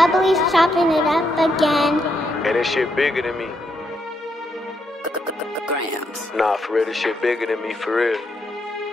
Bubbly's chopping it up again. And this shit bigger than me. Grams. Nah, for real, this shit bigger than me, for real.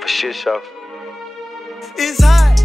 For shit show. It's hot.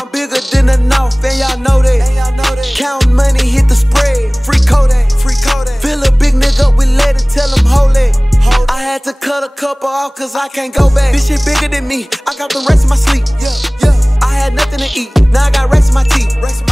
I'm bigger than the Nawf, and y'all know that. And y'all know that. Count money, hit the spread. Free Kodak, free Kodak. Fill a big nigga up with lead and tell him hold it. Hold I had to cut a couple off cause I can't go back. This shit bigger than me. I got the rest of my sleep. Yeah, yeah. I had nothing to eat. Now I got rest in my teeth. Rest in my teeth. That lit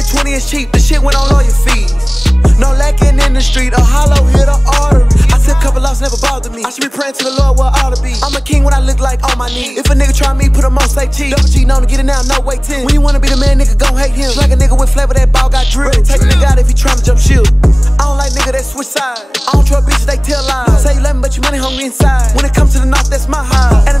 20 is cheap. The shit went on lawyer fees. No lacking in the street. A hollow hit a artery. I took a couple loss, never bothered me. I should be praying to the Lord where I ought to be. I'm a king when I look like on my knees. If a nigga try me, put him on say cheese. Double G known to get it now, no wait 10. When you wanna be the man, nigga gon' hate him. Like a nigga with flavor, that ball got drip. Take a nigga out if he tryna jump shield. I don't like nigga that switch sides. I don't trust bitches, they tell lies. Say you love me, but your money hungry inside. When it comes to the north, that's my high. And a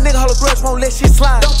nigga hold a grudge, won't let shit slide. Don't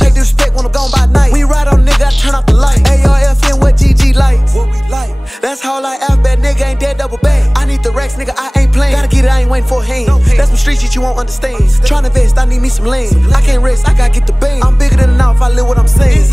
That's how like F bad nigga ain't dead double back. I need the racks, nigga, I ain't playing. Gotta get it, I ain't waiting for a hand. That's some street shit you won't understand. Tryna invest, I need me some land. I can't rest, I gotta get the bang. I'm bigger than the Nawf, I live what I'm saying.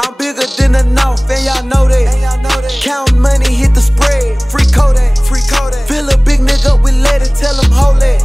I'm bigger than the Nawf, and y'all know that. Count money, hit the spread. Free Kodak, free Kodak. Fill a big nigga with lead and tell him hold it.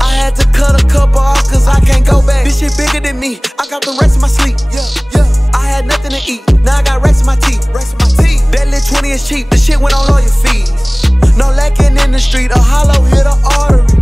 I had to cut a couple off cause I can't go back. This shit bigger than me. I got the rest of my sleep. Yeah, yeah. I had nothing to eat. Now I got rest in my teeth. Rest in my teeth. That lit 20 is cheap. The shit went on lawyer fees. No lacking in the street. A hollow hit a artery.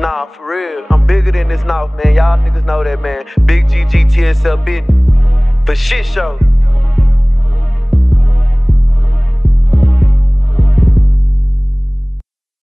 Nah, for real. I'm bigger than this Nawf, man. Y'all niggas know that, man. Big GG TSL business. For shit show.